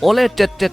โอเล่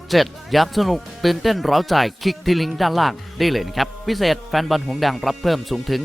777 อยากสนุกตื่นเต้นเร้าใจคลิกที่ลิงก์ด้านล่างได้เลยนะครับ พิเศษแฟนบอลหงดังรับเพิ่มสูงถึง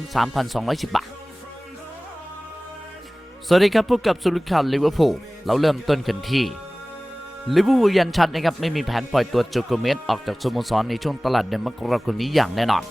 3,210 บาท สวัสดีครับพบกับสุริข่าวลิเวอร์พูลเราเริ่มต้นกันที่ลิเวอร์พูลยันชัดนะครับ ไม่มีแผนปล่อยตัวโจโกเมสออกจากสโมสรในช่วงตลาดเดือนมกราคมนี้อย่างแน่นอน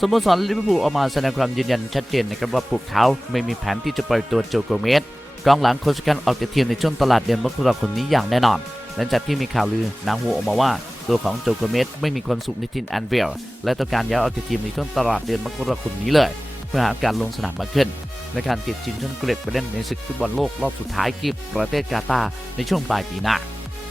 สโมสรลิเวอร์พูลออกมาแสดงความยืนยันชัดเจนนะครับว่าพวกเขาไม่มีแผนที่จะปล่อยตัวโจโกเมสกองหลังคนสำคัญออกจากทีมในช่วงตลาดเดือนมกราคมนี้อย่างแน่นอน หลังจากที่มีข่าวลือหนาหูออกมาว่าตัวของโจโกเมสไม่มีความสุขในทีมแอนเวลและต้องการย้ายออกจากทีมในช่วงตลาดเดือนมกราคมนี้เลย เพื่อหาการลงสนามมากขึ้นและการติดชิงชนเกรดไปเล่นในศึกฟุตบอลโลกรอบสุดท้ายที่ประเทศกาตาร์ในช่วงปลายปีหน้า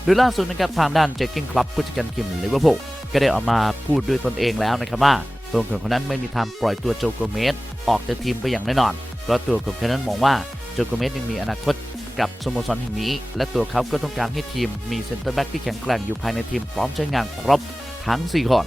โดยล่าสุดนะครับทางด้านเจคกิ้งคลับผู้จัดการทีมลิเวอร์พูลก็ได้ออกมาพูดด้วยตนเองแล้วนะครับว่าตัวของคนนั้นไม่มีทางปล่อยตัวโจโกเมสออกจากทีมไปอย่างแน่นอนเพราะตัวของคนนั้นมองว่า โจโกเมสยังมีอนาคตกับสโมสรแห่งนี้ และตัวเขาก็ต้องการให้ทีมมีเซ็นเตอร์แบ็กที่แข็งแกร่งอยู่ภายในทีมพร้อมใช้งานครบทั้ง4คน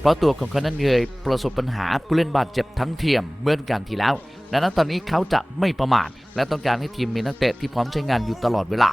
เพราะตัวของเขานั้นเคยประสบปัญหาผู้เล่นบาดเจ็บทั้งเทียมเมื่อกันที่แล้วดังนั้นตอนนี้เขาจะไม่ประมาทและต้องการให้ทีมมีนักเตะที่พร้อมใช้งานอยู่ตลอดเวลา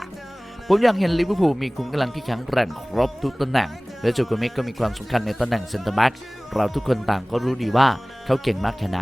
ผมอยากเห็นลิเวอร์พูลมีขุมกำลังที่แข็งแกร่งครบทุกตำแหน่ง และโจโกเมสก็มีความสำคัญในตำแหน่งเซนเตอร์แบ็กเราทุกคนต่างก็รู้ดีว่าเขาเก่งมากแค่ไหน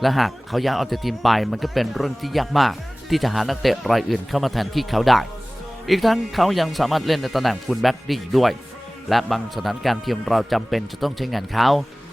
และหากเขาย้ายออกจากทีมไปมันก็เป็นเรื่องที่ยากมาก ที่จะหานักเตะรายอื่นเข้ามาแทนที่เขาได้ อีกทั้งเขายังสามารถเล่นในตำแหน่งฟูลแบ็กได้อีกด้วย และบางสถานการณ์ทีมเราจำเป็นจะต้องใช้งานเขา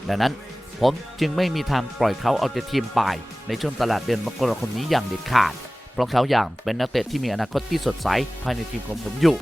ดังนั้นผมจึงไม่มีทางปล่อยเขาออกจากทีมไป ในช่วงตลาดเดือนมกราคมนี้อย่างเด็ดขาด เพราะเขาอย่างเป็นนักเตะที่มีอนาคตที่สดใสภายในทีมของผมอยู่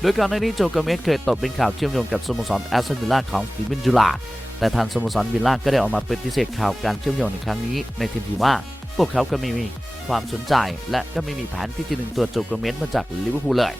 โดยก่อนหน้านี้โจเกเมสเคยตกเป็นข่าวเชื่อมโยงกับสโมสรแอสตันวิลล่าของสตีเวนจูลาดแต่ทางสโมสรวิลล่าก็ได้ออกมาปฏิเสธข่าวการเชื่อมโยงในครั้งนี้ ในทันทีว่า พวกเขาก็ไม่มีความสนใจและก็ไม่มีแผนที่จะดึงตัวโจเกเมสมาจากลิเวอร์พูลเลย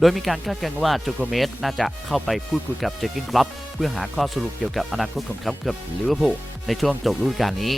โดยมีการคาดการณ์ว่าโจโกเมสน่าจะเข้าไปพูดคุยกับเจคกินคลับเพื่อหาข้อสรุปเกี่ยวกับอนาคตของเขากับลิเวอร์พูลในช่วงจบฤดูกาลนี้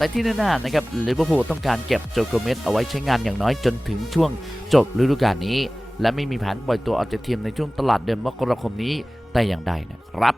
แต่ที่แน่ๆนะครับลิเวอร์พูลต้องการเก็บโจโกเมสเอาไว้ใช้งานอย่างน้อยจนถึงช่วงจบฤดูกาลนี้ และไม่มีแผนปล่อยตัวออกจากทีมในช่วงตลาดเดือนมกราคมนี้แต่อย่างใดนะครับ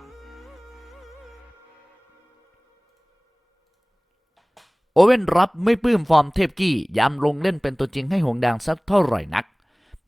โอเว่นรับไม่ปลื้มฟอร์มเทพกี้ย้ำลงเล่นเป็นตัวจริงให้หงแดงสักเท่าไหร่นัก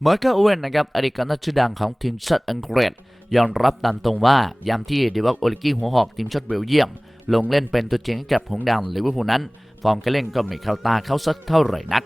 เมอร์เกอร์โอเว่นนะครับอดีตกองหน้าชื่อดังของทีมชาติอังกฤษยอมรับตามตรงว่ายามที่เดวักโอลิกี้หัวหอกทีมชาติเบลเยียม ลงเล่นเป็นตัวจริงกับหงแดงลิเวอร์พูลนั้น ฟอร์มการเล่นก็ไม่เข้าตาเขาสักเท่าไหร่นัก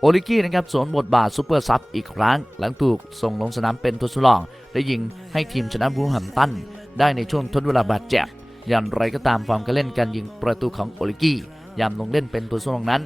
โอลิกี้นะครับสวมบทบาทซูเปอร์ซับอีกครั้ง หลังถูกส่งลงสนามเป็นตัวสำรองได้ยิงให้ทีมชนะบูแฮมตันได้ในช่วงทดเวลาบาดเจ็บอย่างไรก็ตามฟอร์มการเล่นการยิงประตูของโอลิกี้ยามลงเล่นเป็นตัวสำรองนั้น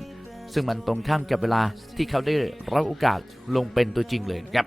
ซึ่งมันตรงข้ามกับเวลาที่เขาได้รับโอกาสลงเป็นตัวจริงเลยครับ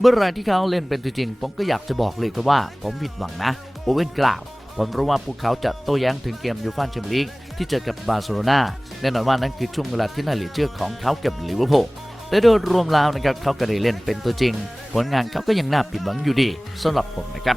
เมื่อไรที่เขาเล่นเป็นตัวจริง ผมก็อยากจะบอกเลยครับว่า ผมผิดหวังนะ โอเว่นกล่าว ผมรู้ว่าพวกเขาจะโต้แย้งถึงเกมยูฟ่าแชมเปี้ยนลีกที่เจอกับบาร์เซโลนาแน่นอนว่านั่นคือช่วงเวลาที่น่าเหลือเชื่อของเขากับลิเวอร์พูลแต่โดยรวมแล้วนะครับเขาก็ได้เล่นเป็นตัวจริง ผลงานเขาก็ยังน่าผิดหวังอยู่ดีสำหรับผมนะครับ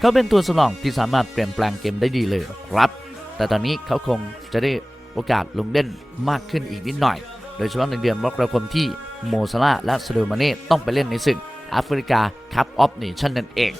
เขาเป็นตัวสำรองที่สามารถเปลี่ยนแปลงเกมได้ดีเลยครับ แต่ตอนนี้เขาคงจะได้โอกาสลงเล่นมากขึ้นอีกนิดหน่อย โดยเฉพาะในเดือนมกราคมที่โมซาลาและซาโดมาเน่ต้องไปเล่นในศึกแอฟริกาคัพออฟเนชั่นนั่นเอง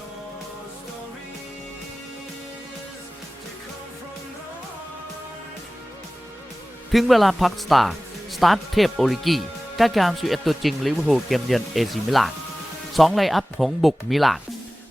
ถึงเวลาพักสตาร์สตาร์ทเทพโอลิกีกาการสุเอตตัวจริงลิเวอร์พูลเกมเยือนเอซิมิลานสองไลอัพหงบุกมิลาน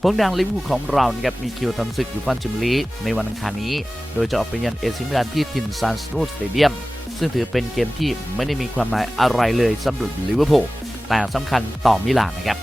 ผงแดงลิเวอร์พูลของเรานะครับมีคิวทำศึกอยู่ฟันจิมลีในวันอังคารนี้ โดยจะออกไปเยือนเอซิมิลานที่ทินซานสโนสเตเดียม ซึ่งถือเป็นเกมที่ไม่ได้มีความหมายอะไรเลยสำหรับลิเวอร์พูลแต่สำคัญต่อมิลานนะครับ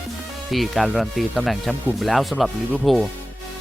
ที่การรันตีตำแหน่งแชมป์กลุ่มไปแล้วสำหรับลิเวอร์พูล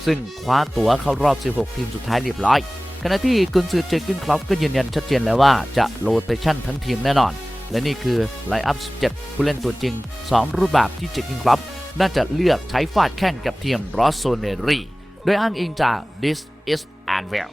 ซึ่งคว้าตั๋วเข้ารอบ 16 ทีมสุดท้ายเรียบร้อย ขณะที่กุนซือเจอร์กินคลับก็ยืนยันชัดเจนแล้วว่าจะโรเตชันทั้งทีมแน่นอน และนี่คือไลน์อัพ 17 ผู้เล่นตัวจริง 2 รูปแบบที่เจอร์กินคลับน่าจะเลือกใช้ฟาดแข่งกับทีมรอสโซเนรีโดยอ้างอิงจาก This is Anvil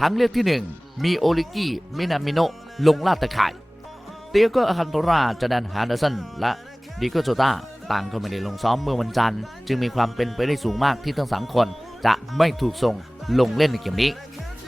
ทั้งเลือกที่ 1 มีโอลิกี้ มินามิโนลงลาดตะข่ายเตียโกอาคันโตราจาดันฮานเดสัน และดิโกโจตาต่างก็ไม่ได้ลงซ้อมเมื่อวันจันทร์ จึงมีความเป็นไปได้สูงมากที่ทั้งสามคน จะไม่ถูกส่งลงเล่นในเกมนี้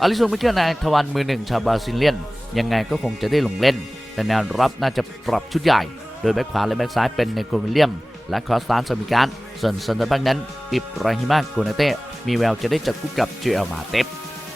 อลิสซงมิเคิลนายทวันมือหนึ่งชาวบราซิลเลียน ยังไงก็คงจะได้ลงเล่น แต่แนวรับน่าจะปรับชุดใหญ่ โดยแบ็คขวาและแบ็คซ้ายเป็นเนโกวิลเลียม และคอสตานสมิการส่วนซันเดอร์แบ็กนั้น อิบราฮิมาโกเนเต้มีแววจะได้จับคู่กับเจเอลมาเตป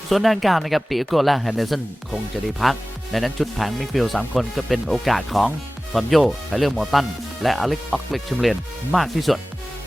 ส่วนด้านกลางนะครับติโกและแฮนเดอร์สันคงจะได้พักดังนั้นชุดแผงมิฟิลสามคนก็เป็นโอกาสของฟอมโยไทเลอร์มอร์ตัน และอเล็กออกเล็กชิมเลนมากที่สุด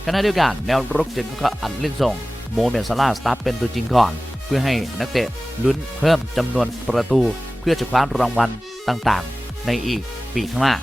ขณะเดียวกันแนวรุกจึงก็อัดเล่นส่ง โมเมนซาลาสตาร์เป็นตัวจริงก่อน เพื่อให้นักเตะลุ้นเพิ่มจำนวนประตู เพื่อจะคว้ารางวัลต่างๆ ในอีกปีข้างหน้า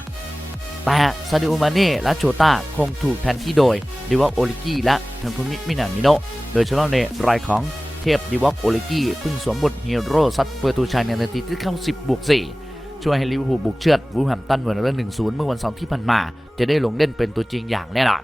แต่ซาดิโอมาเน่และโชต้าคงถูกแทนที่โดยดิวอกโอลิกี้และทันคุมิมินามิโนโดยเฉพาะในรายของเทพดิวอกโอลิกี้เพิ่งสวมบทฮีโร่ซัดเประตูชัยในนาทีที่เข้า 10บวก4ช่วยให้ลิเวอร์พูลบุกเชือดวูแฮมตันเวันละ1-0เมื่อวันเสาร์ที่ผ่านมา จะได้ลงเล่นเป็นตัวจริงอย่างแน่นอน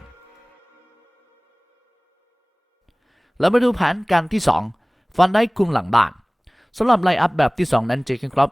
แล้วมาดูแผนการที่ 2 ฟันได้คุมหลังบ้านสำหรับไลอัพแบบที่ 2 นั้นเจคินครอป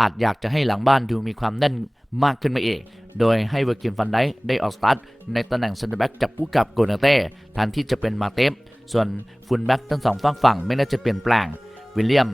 อาจอยากจะให้หลังบ้านดูมีความแน่นมากขึ้นมาเองโดยให้เวอร์กินฟันได้ได้ออกสตาร์ทในตำแหน่งเซนเตอร์แบ็กจับคู่กับโกนาเต้แทนที่จะเป็นมาเตฟส่วนฟุนแบ็กทั้งสองฝั่งฝั่งไม่น่าจะเปลี่ยนแปลง วิลเลียม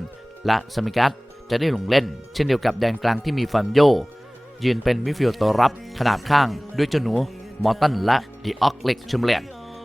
และสมิกัสจะได้ลงเล่น เช่นเดียวกับแดนกลางที่มีฟันโย ยืนเป็นมิฟิลตัวรับขนาดข้างด้วยเจ้าหนูมอร์ตันและดีออกเล็กชมเลียน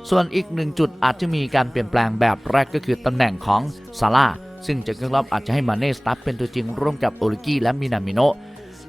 ส่วนอีกหนึ่งจุดอาจจะมีการเปลี่ยนแปลงแบบแรกก็คือตำแหน่งของซาร่าซึ่งจะเครื่องรอบอาจจะให้มาเน่สตาร์เป็นตัวจริงร่วมกับโอลิกี้และมินามิโน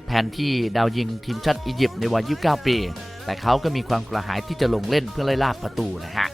แทนที่ดาวยิงทีมชาติอียิปต์ในวัย 29 ปี แต่เขาก็มีความกระหายที่จะลงเล่นเพื่อไล่ล่าประตูนะฮะ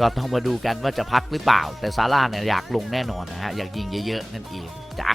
ก็ต้องมาดูกันว่าจะพักหรือเปล่า แต่ซาร่าเนี่ยอยากลงแน่นอนนะฮะ อยากยิงเยอะๆ นั่นเองจ้ะ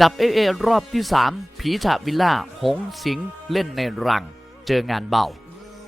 จับเอเอรอบที่ 3 ผีฉาวิลล่า หงสิง เล่นในรัง เจองานเบา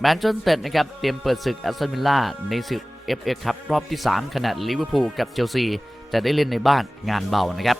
แมนเชสเตอร์นะครับ เตรียมเปิดศึกแอสตันวิลล่าในศึก FA ครับรอบที่ 3 ขณะลิเวอร์พูลกับเชลซี จะได้เล่นในบ้านงานเบานะครับ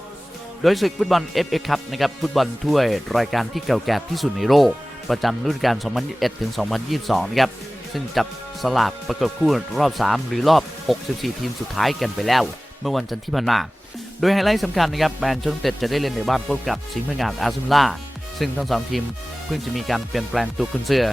โดยศึกฟุตบอล FA ครับนะครับฟุตบอลถ้วยรายการที่เก่าแก่ที่สุดในโลกประจำฤดูกาล 2021 ถึง 2022 นะครับ ซึ่งจับสลากประกบคู่รอบ 3 หรือรอบ 64 ทีมสุดท้ายกันไปแล้ว เมื่อวันจันทร์ที่ผ่านมา โดยไฮไลท์สำคัญนะครับแมนเชสเตอร์จะได้เล่นในบ้านพบกับสิงห์พงานอาร์เซนอลล่าซึ่งทั้งสองทีมเพิ่งจะมีการเปลี่ยนแปลงตัวกุนเซือ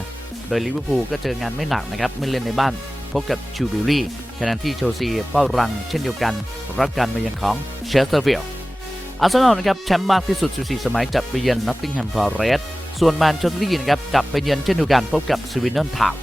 โดยลิเวอร์พูลก็เจองานไม่หนักนะครับเมื่อเล่นในบ้านพบกับชูบิลลี่ขณะที่เชลซีเป้ารังเช่นเดียวกัน รับการมาเยือนของเชสเตอร์วิลล์อาร์เซนอลนะครับแชมป์มากที่สุด 14 สมัยจับไปเยือนนอตติงแฮมฟอร์เรสต์ส่วนแมนเชสเตอร์ลีนะครับจับไปเยือนเช่นเดียวกันพบกับสวินเนอร์ทาว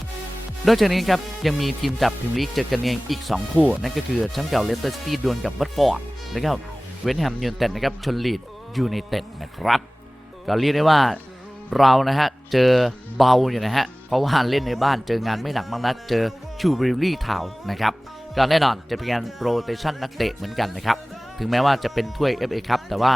นอกจากนี้ครับยังมีทีมจับพรีมลีกเจอกันเองอีก 2 คู่ นั่นก็คือแชมป์เก่าเลสเตอร์ซิตี้ดวลกับวัตฟอร์ดแล้วก็ เวนแฮมยูนเต็ดนะครับชนลีดยูไนเต็ดนะครับ ก็เรียกได้ว่าเรานะฮะเจอเบาอยู่นะฮะเพราะว่าเล่นในบ้านเจองานไม่หนักมากนักเจอชูบริลลี่ทาวนะครับก็แน่นอนจะเป็นการโรเตชันนักเตะเหมือนกันนะครับถึงแม้ว่าจะเป็นถ้วย FA ครับแต่ว่า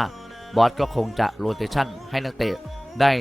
บอสก็คงจะโรเตชันให้นักเตะได้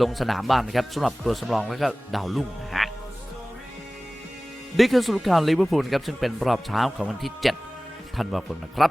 ลงสนามบ้างนะครับสำหรับตัวสำรองแล้วก็ดาวรุ่งนะฮะนี่คือสรุปข่าวลิเวอร์พูลครับซึ่งเป็นรอบเช้าของวันที่ 7 ธันวาคมนะครับ